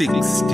60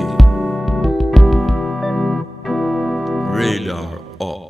Radar off.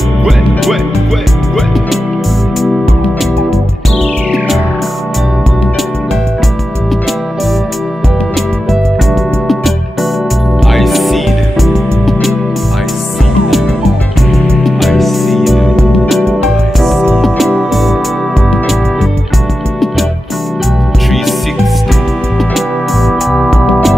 wet, wet, wet, wet.